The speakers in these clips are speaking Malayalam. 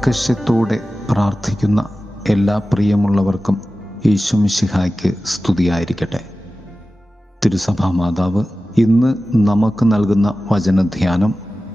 കർക്കശത്തോടെ പ്രാർത്ഥിക്കുന്ന എല്ലാ പ്രിയമുള്ളവർക്കും യേശുമിശിഹായ്ക്ക് സ്തുതിയായിരിക്കട്ടെ. തിരുസഭാ മാതാവ് ഇന്ന് നമുക്ക് നൽകുന്ന വചനധ്യാനം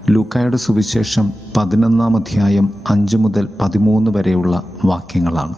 ലൂക്കായുടെ സുവിശേഷം പതിനൊന്നാം അധ്യായം അഞ്ച് മുതൽ പതിമൂന്ന് വരെയുള്ള വാക്യങ്ങളാണ്.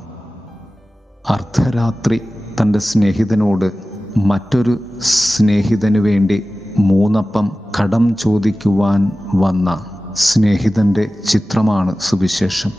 അർദ്ധരാത്രി തന്റെ സ്നേഹിതനോട് മറ്റൊരു സ്നേഹിതനു വേണ്ടി മൂന്നപ്പം കടം ചോദിക്കുവാൻ വന്ന സ്നേഹിതന്റെ ചിത്രമാണ് സുവിശേഷം.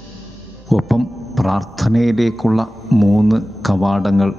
ഒപ്പം പ്രാർത്ഥനയിലേക്കുള്ള മൂന്ന് കവാടങ്ങൾ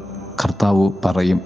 കർത്താവ് പറയും.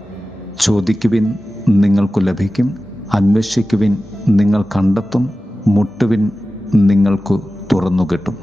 ചോദിക്കുവിൻ നിങ്ങൾക്കു ലഭിക്കും അന്വേഷിക്കുവിൻ നിങ്ങൾ കണ്ടെത്തും മുട്ടുവിൻ നിങ്ങൾക്ക് തുറന്നു കിട്ടും.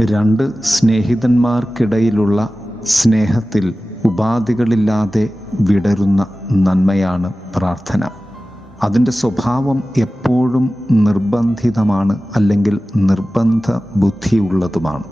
രണ്ട് സ്നേഹിതന്മാർക്കിടയിലുള്ള സ്നേഹത്തിൽ ഉപാധികളില്ലാതെ വിടരുന്ന നന്മയാണ് പ്രാർത്ഥന. അതിന്റെ സ്വഭാവം എപ്പോഴും നിർബന്ധിതമാണ് അല്ലെങ്കിൽ നിർബന്ധ ബുദ്ധിയുള്ളതുമാണ്.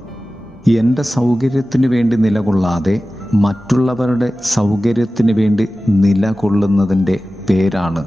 എന്റെ സൗകര്യത്തിന് വേണ്ടി നിലകൊള്ളാതെ മറ്റുള്ളവരുടെ സൗകര്യത്തിന് വേണ്ടി നിലകൊള്ളുന്നതിന്റെ പേരാണ്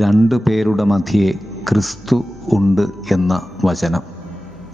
രണ്ട് പേരുടെ മധ്യേ ക്രിസ്തു ഉണ്ട് എന്ന വചനം.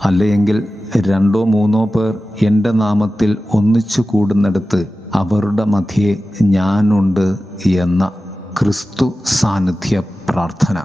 അല്ലെങ്കിൽ രണ്ടോ മൂന്നോ പേർ എന്റെ നാമത്തിൽ ഒന്നിച്ചു കൂടുന്നിടത്ത് അവരുടെ മധ്യേ ഞാനുണ്ട് എന്ന ക്രിസ്തു സാന്നിധ്യ പ്രാർത്ഥന.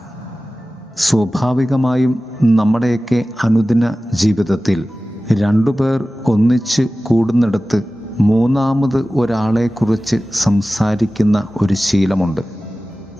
സ്വാഭാവികമായും നമ്മുടെയൊക്കെ അനുദിന ജീവിതത്തിൽ രണ്ടു പേർ ഒന്നിച്ച് കൂടുന്നിടത്ത് മൂന്നാമത് ഒരാളെക്കുറിച്ച് സംസാരിക്കുന്ന ഒരു ശീലമുണ്ട്.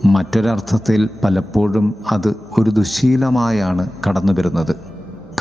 മറ്റൊരർത്ഥത്തിൽ പലപ്പോഴും അത് ഒരു ദുശീലമായാണ് കടന്നു വരുന്നത്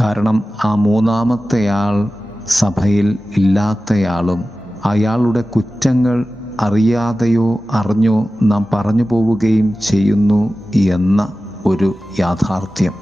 കാരണം ആ മൂന്നാമത്തെയാൾ സഭയിൽ ഇല്ലാത്തയാളും അയാളുടെ കുറ്റങ്ങൾ അറിയാതെയോ അറിഞ്ഞോ നാം പറഞ്ഞു പോവുകയും ചെയ്യുന്നു എന്ന ഒരു യാഥാർത്ഥ്യം.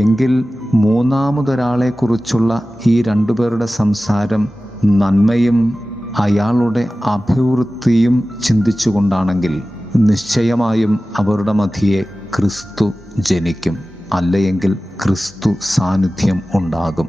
എങ്കിൽ മൂന്നാമതൊരാളെക്കുറിച്ചുള്ള ഈ രണ്ടുപേരുടെ സംസാരം നന്മയും അയാളുടെ അഭിവൃദ്ധിയും ചിന്തിച്ചുകൊണ്ടാണെങ്കിൽ നിശ്ചയമായും അവരുടെ മധ്യയെ ക്രിസ്തു ജനിക്കും. അല്ലെങ്കിൽ ക്രിസ്തു സാന്നിധ്യം ഉണ്ടാകും.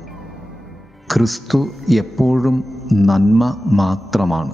ക്രിസ്തു എപ്പോഴും നന്മ മാത്രമാണ്.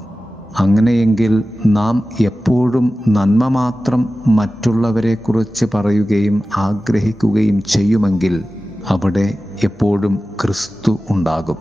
അങ്ങനെയെങ്കിൽ നാം എപ്പോഴും നന്മ മാത്രം മറ്റുള്ളവരെക്കുറിച്ച് പറയുകയും ആഗ്രഹിക്കുകയും ചെയ്യുമെങ്കിൽ അവിടെ എപ്പോഴും ക്രിസ്തു ഉണ്ടാകും.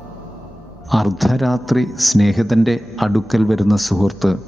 അർദ്ധരാത്രി സ്നേഹിതന്റെ അടുക്കൽ വരുന്ന സുഹൃത്ത്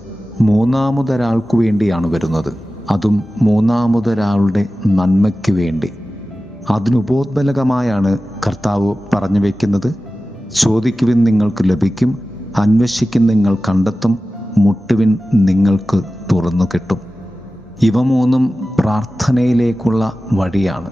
മൂന്നാമതൊരാൾക്കു വേണ്ടിയാണ് വരുന്നത്. അതും മൂന്നാമതൊരാളുടെ നന്മയ്ക്ക് വേണ്ടി. അതിനുപോത്ബലകമായാണ് കർത്താവ് പറഞ്ഞു വയ്ക്കുന്നത് ചോദിക്കുവിൻ നിങ്ങൾക്ക് ലഭിക്കും അന്വേഷിക്കും നിങ്ങൾ കണ്ടെത്തും മുട്ടുവിൻ നിങ്ങൾക്ക് തുറന്നു കിട്ടും. ഇവ മൂന്നും പ്രാർത്ഥനയിലേക്കുള്ള വഴിയാണ്.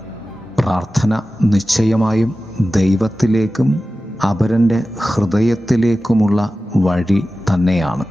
പ്രാർത്ഥന നിശ്ചയമായും ദൈവത്തിലേക്കും അപരന്റെ ഹൃദയത്തിലേക്കുമുള്ള വഴി തന്നെയാണ്.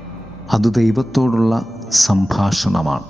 അത് ദൈവത്തോടുള്ള സംഭാഷണമാണ്.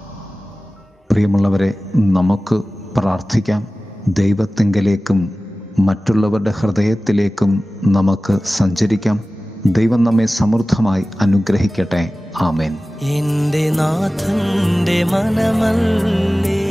പ്രിയമുള്ളവരെ നമുക്ക് പ്രാർത്ഥിക്കാം. ദൈവത്തിങ്കലേക്കും മറ്റുള്ളവരുടെ ഹൃദയത്തിലേക്കും നമുക്ക് സഞ്ചരിക്കാം. ദൈവം നമ്മെ സമൃദ്ധമായി അനുഗ്രഹിക്കട്ടെ. ആമേൻ. എന്റെ നാഥന്റെ മനമല്ലേ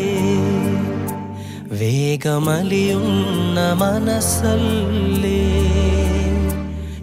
വേഗമലിയുന്ന മനസ്സല്ലേ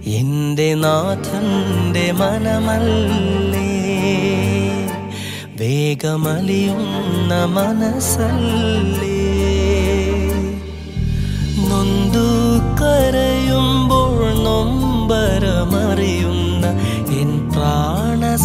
എന്റെ നാഥന്റെ മനമല്ലേ വേഗമലിയുന്ന മനസ്സല്ലേ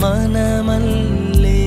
മനമല്ലേ?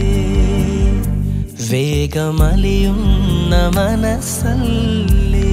വേഗമലിയുന്ന മനസ്സല്ലേ?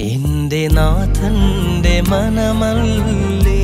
എന്റെ നാഥന്റെ മനമല്ലേ?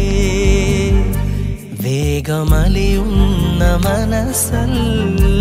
വേഗമലിയുന്ന മനസ്സല്ലേ?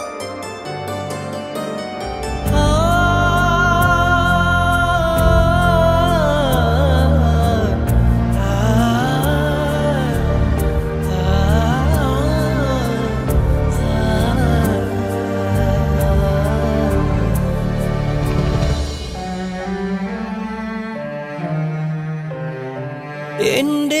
എന്റെ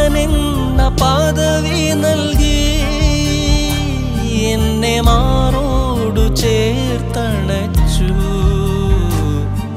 മകനെന്ന പദവി നൽകി. എന്നെ മാറോടു ചേർത്തണച്ചു.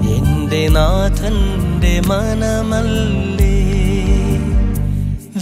എന്റെ നാഥന്റെ മനമല്ലേ.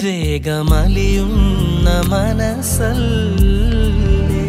വേഗമലിയുന്ന മനസ്സല്ലേ.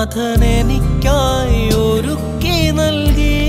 നാഥൻ എനിക്കായി ഒരുക്കി നൽകി.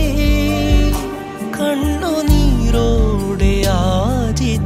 കണ്ണുനീരോടെ ആചിച്ചതെല്ലാം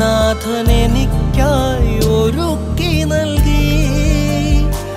നാഥൻ എനിക്കായി ഒരുക്കി നൽകി.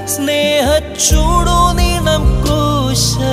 സ്നേഹച്ചൂടു നീണം ക്രൂശതിലെനിക്കായി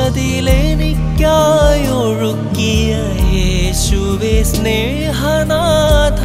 ഒഴുക്കിയ യേശുവേ സ്നേഹനാഥ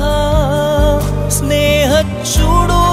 സ്നേഹച്ചൂടു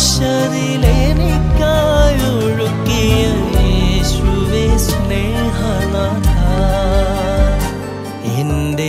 ക്രൂശതിലെനിക്കായി ഒഴുക്കിയ യേശുവേ സ്നേഹനാഥ.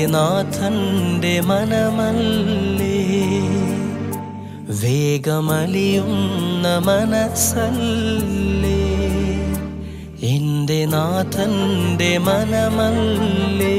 നാഥന്റെ മനമല്ലേ. വേഗമലിയുന്ന മനസ്സല്ലേ. എന്റെ നാഥന്റെ മനമല്ലേ.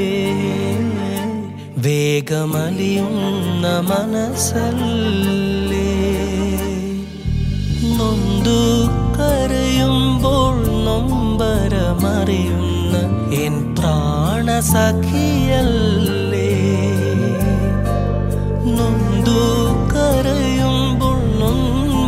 വേഗമലിയുന്ന മനസ്സല്ലേ. നൊന്തു കരയുമ്പോൾ നൊമ്പരമറിയുന്ന എൻ പ്രാണസഖിയല്ലേ? നൊന്തു കരയുമ്പോൾ നൊമ്പരമറിയുന്ന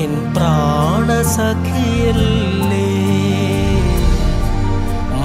എൻ പ്രാണസഖിയല്ലേ?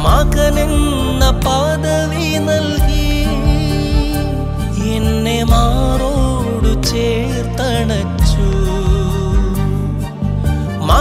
മകനെന്ന പദവി നൽകി എന്നെ മാറോടു ചേർത്തണച്ചു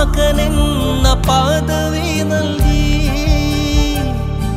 മകനെന്ന പദവി നൽകി.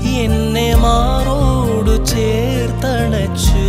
എന്നെ മാറോടു ചേർത്തണച്ചു.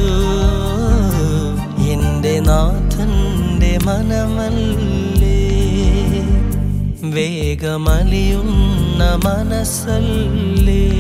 എന്റെ നാഥന്റെ മനമല്ലേ. വേഗമലിയുന്ന മനസ്സല്ലേ.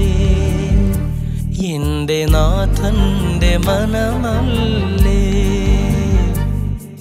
എന്റെ നാഥന്റെ മനമല്ലേ.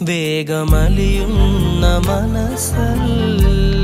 വേഗമലിയുന്ന മനസ്സല്ലേ